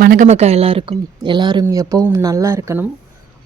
வணக்கம் அக்கா எல்லாருக்கும். எல்லாரும் எப்போவும் நல்லா இருக்கணும்.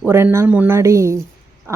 ஒரு ரெண்டு நாள் முன்னாடி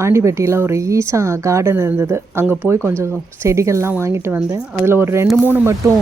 ஆண்டிப்பட்டியில் ஒரு ஈசா கார்டன் இருந்தது. அங்கே போய் கொஞ்சம் செடிகள்லாம் வாங்கிட்டு வந்தேன். அதில் ஒரு ரெண்டு மூணு மட்டும்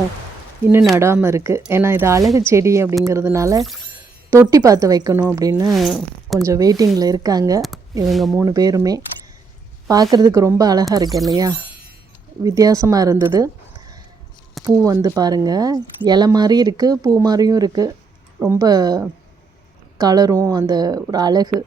இன்னும் நடாமல் இருக்குது ஏன்னா இது அழகு செடி அப்படிங்கிறதுனால தொட்டி பார்த்து வைக்கணும் அப்படின்னு கொஞ்சம் வெயிட்டிங்கில் இருக்காங்க. இவங்க மூணு பேருமே. பார்க்குறதுக்கு ரொம்ப அழகாக இருக்கு இல்லையா? வித்தியாசமாக இருந்தது. பூ வந்து பாருங்கள் இலை மாதிரி இருக்குது பூ மாதிரியும் இருக்குது ரொம்ப கலரும் அந்த ஒரு அழகு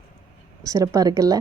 சிறப்பாக இருக்குல்ல?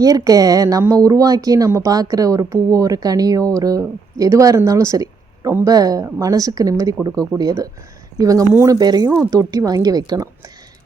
இயற்கை நம்ம உருவாக்கி நம்ம பார்க்குற ஒரு பூவோ ஒரு கனியோ ஒரு எதுவாக இருந்தாலும் சரி ரொம்ப மனசுக்கு நிம்மதி கொடுக்கக்கூடியது. இவங்க மூணு பேரையும் தொட்டி வாங்கி வைக்கணும்.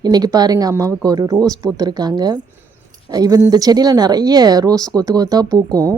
இன்றைக்கி பாருங்கள் அம்மாவுக்கு ஒரு ரோஸ் பூத்துருக்காங்க. இவன் இந்த செடியில் நிறைய ரோஸ் கொத்து கொத்தாக பூக்கும்.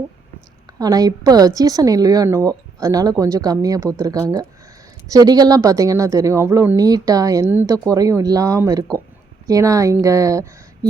ஆனால் இப்போ சீசன் இல்லையோ என்னவோ அதனால் கொஞ்சம் கம்மியாக பூத்துருக்காங்க. செடிகள்லாம் பார்த்திங்கன்னா தெரியும். அவ்வளோ நீட்டாக எந்த குறையும் இல்லாமல் இருக்கும். ஏன்னா இங்கே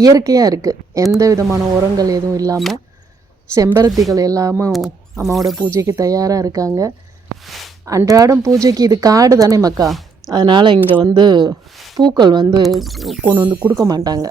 இயற்கையாக இருக்குது எந்த விதமான உரங்கள் எதுவும் இல்லாமல் செம்பருத்திகள் எல்லாமும் அம்மாவோட பூஜைக்கு தயாராக இருக்காங்க. அன்றாடம் பூஜைக்கு இது காடு தானே மக்கா? அதனால் இங்கே வந்து பூக்கள் வந்து கொண்டு வந்து கொடுக்க மாட்டாங்க.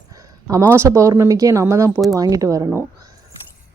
அமாவாசை பௌர்ணமிக்கே நம்ம தான் போய் வாங்கிட்டு வரணும்.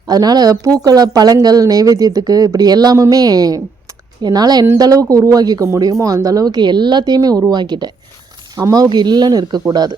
அதனால் பூக்களை பழங்கள் நைவேத்தியத்துக்கு இப்படி எல்லாமுமே என்னால் எந்த அளவுக்கு உருவாக்கிக்க முடியுமோ அந்த அளவுக்கு எல்லாத்தையுமே உருவாக்கிட்டேன். அம்மாவுக்கு இல்லைன்னு இருக்கக்கூடாது.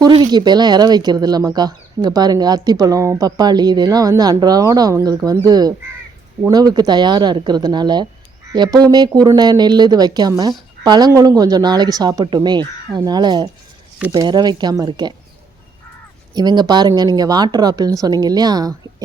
குருவிக்கு இப்போ எல்லாம் இற வைக்கிறது இல்லைம்மாக்கா இங்கே பாருங்கள் அத்திப்பழம் பப்பாளி இதெல்லாம் வந்து அன்றாடம் அவங்களுக்கு வந்து உணவுக்கு தயாராக இருக்கிறதுனால எப்போவுமே குருணை நெல் இது வைக்காமல் பழங்களும் கொஞ்சம் நாளைக்கு சாப்பிட்டுமே அதனால் இப்போ இற வைக்காமல் இருக்கேன். இவங்க பாருங்கள் நீங்கள் வாட்டர் ஆப்பிள்னு சொன்னீங்க இல்லையா?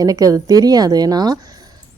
எனக்கு அது தெரியாது. ஏன்னா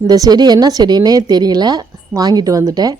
இந்த செடி என்ன செடின்னே தெரியல. வாங்கிட்டு வந்துட்டேன்.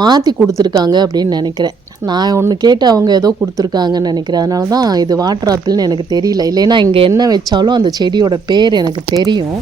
மாற்றி கொடுத்துருக்காங்க அப்படின்னு நினைக்கிறேன். நான் ஒன்று கேட்டு அவங்க ஏதோ கொடுத்துருக்காங்கன்னு நினைக்கிறேன். அதனால தான் இது வாட்டர் ஆப்பிள்னு எனக்கு தெரியல. இல்லைன்னா இங்கே என்ன வச்சாலும் அந்த செடியோட பேர் எனக்கு தெரியும்.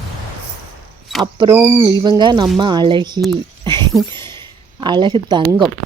அப்புறம் இவங்க நம்ம அழகி. அழகு தங்கம்.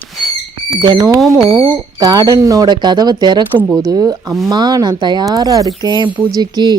தினமும் கார்டனோட கதவை திறக்கும்போது அம்மா நான் தயாராக இருக்கேன் பூஜைக்கு.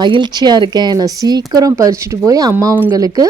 மகிழ்ச்சியாக இருக்கேன். நான் சீக்கிரம் பறிச்சுட்டு போய் அம்மாவங்களுக்கு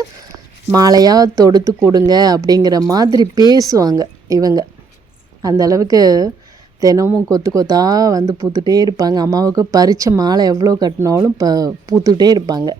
மாலையாக தொடுத்து கொடுங்க அப்படிங்கிற மாதிரி பேசுவாங்க இவங்க. அந்த அளவுக்கு தினமும் கொத்து கொத்தாக வந்து பூத்துட்டே இருப்பாங்க. அம்மாவுக்கு பறித்த மாலை எவ்வளோ கட்டினாலும் ப பூத்துட்டே இருப்பாங்க.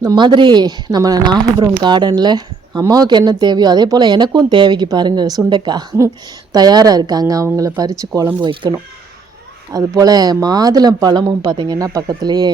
இந்த மாதிரி நம்ம நாகபுரம் கார்டனில் அம்மாவுக்கு என்ன தேவையோ அதே போல் எனக்கும் தேவைக்கு பாருங்கள் சுண்டைக்காய் தயாராக இருக்காங்க. அவங்கள பறித்து குழம்பு வைக்கணும். அதுபோல் மாதுளம் பழமும் பார்த்திங்கன்னா பக்கத்துலேயே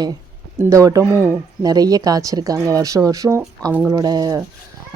இந்த வட்டமும் நிறைய காய்ச்சிருக்காங்க. வருஷம் வருஷம் அவங்களோட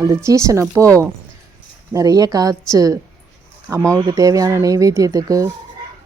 அந்த சீசன் அப்போது நிறைய காய்ச்சி அம்மாவுக்கு தேவையான நெய்வேத்தியத்துக்கு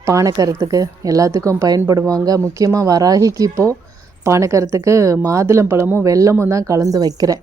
பானைக்கரத்துக்கு எல்லாத்துக்கும் பயன்படுவாங்க. முக்கியமாக வராகிக்கு இப்போது பானைக்கரத்துக்கு மாதுளம் பழமும் வெள்ளமும் தான் கலந்து வைக்கிறேன்.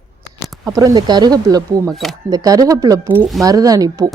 அப்புறம் இந்த கருகப்பிள்ளை பூ மக்கா இந்த கருகப்பிள்ளை பூ மருதாணி பூ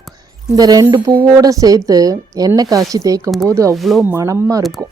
இந்த ரெண்டு பூவோடு சேர்த்து எண்ணெய் காய்ச்சி தேய்க்கும்போது அவ்வளோ மணமாக இருக்கும்.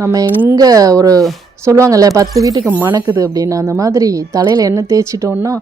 நம்ம எங்கே ஒரு சொல்லுவாங்கல்ல பத்து வீட்டுக்கு மணக்குது அப்படின்னு அந்த மாதிரி தலையில் எண்ணெய் தேய்ச்சிட்டோன்னா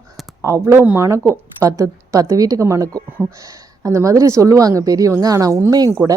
அவ்வளோ மணக்கும். பத்து பத்து வீட்டுக்கு மணக்கும். அந்த மாதிரி சொல்லுவாங்க பெரியவங்க. ஆனால் உண்மையும் கூட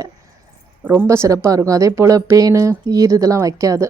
ரொம்ப சிறப்பாக இருக்கும். அதே போல் பேனு ஈர் இதெல்லாம் வைக்காது.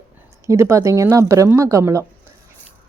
இது பார்த்திங்கன்னா பிரம்ம கமலம்.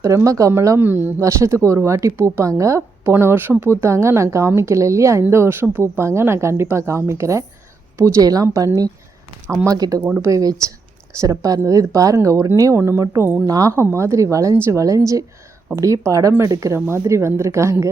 பிரம்ம கமலம் வருஷத்துக்கு ஒரு வாட்டி பூப்பாங்க. போன வருஷம் பூத்தாங்க நான் காமிக்கல இல்லையா? இந்த வருஷம் பூப்பாங்க நான் கண்டிப்பாக காமிக்கிறேன். பூஜையெல்லாம் பண்ணி அம்மா கிட்ட கொண்டு போய் வச்சு. சிறப்பாக இருந்தது. இது பாருங்கள் ஒன்றே ஒன்று மட்டும் நாகம் மாதிரி வளைஞ்சு வளைஞ்சு அப்படியே படம் எடுக்கிற மாதிரி வந்திருக்காங்க.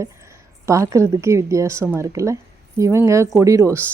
பார்க்குறதுக்கே வித்தியாசமாக இருக்குல்ல? இவங்க கொடி ரோஸ்.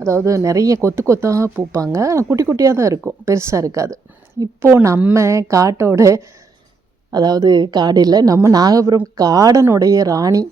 அதாவது நிறைய கொத்து கொத்தாக பூப்பாங்க. குட்டி குட்டியாக தான் இருக்கும். பெருசாக இருக்காது. இப்போது நம்ம காட்டோட அதாவது காடு இல்லை நம்ம நாகபுரம் காடனுடைய ராணி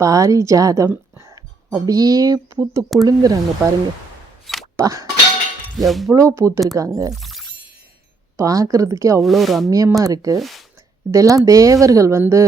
பாரிஜாதம். அப்படியே பூத்து குழுங்குறாங்க பாருங்கள் பா எவ்வளோ பூத்துருக்காங்க. பார்க்குறதுக்கே அவ்வளோ ரம்யமாக இருக்குது இதெல்லாம் தேவர்கள் வந்து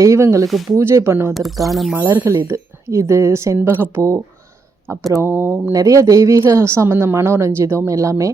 தெய்வங்களுக்கு பூஜை பண்ணுவதற்கான மலர்கள் இது. இது செண்பகப்பூ அப்புறம் நிறைய தெய்வீக சம்மந்தமான மனோரஞ்சிதம் எல்லாமே.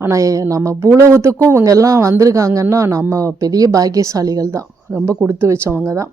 ஆனால் நம்ம பூலோகத்துக்கும் இவங்க எல்லாம் வந்திருக்காங்கன்னா நம்ம பெரிய பாக்கியசாலிகள் தான். ரொம்ப கொடுத்து வச்சவங்க தான்.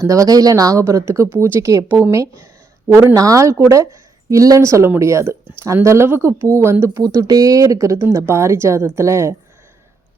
அந்த வகையில் நாகபுரத்துக்கு பூஜைக்கு எப்போவுமே ஒரு நாள் கூட இல்லைன்னு சொல்ல முடியாது. அந்த அளவுக்கு பூ வந்து பூத்துட்டே இருக்கிறது இந்த பாரிஜாதத்தில்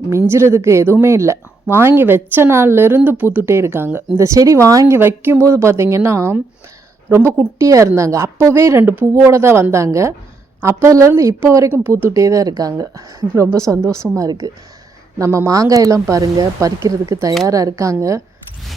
மிஞ்சுறதுக்கு எதுவுமே இல்லை. வாங்கி வச்ச நாள்லேருந்து பூத்துட்டே இருக்காங்க. இந்த செடி வாங்கி வைக்கும்போது பார்த்திங்கன்னா ரொம்ப குட்டியாக இருந்தாங்க. அப்போவே ரெண்டு பூவோடு தான் வந்தாங்க. அப்போதுலேருந்து இப்போ வரைக்கும் பூத்துட்டே தான் இருக்காங்க. ரொம்ப சந்தோஷமாக இருக்குது நம்ம மாங்காயெல்லாம் பாருங்கள் பறிக்கிறதுக்கு தயாராக இருக்காங்க.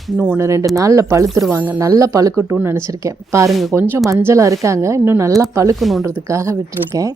இன்னும் ஒன்று ரெண்டு நாளில் பழுத்துருவாங்க. நல்லா பழுக்கட்டும்னு நினச்சிருக்கேன். பாருங்கள் கொஞ்சம் மஞ்சளாக இருக்காங்க. இன்னும் நல்லா பழுக்கணுன்றதுக்காக விட்டுருக்கேன்.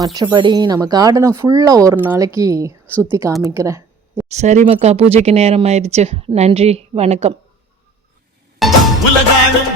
மற்றபடி நம்ம கார்டனை ஃபுல்லாக ஒரு நாளைக்கு சுற்றி காமிக்கிறேன். சரி மக்கா பூஜைக்கு நேரம் ஆயிடுச்சு. நன்றி வணக்கம். உலகாளும்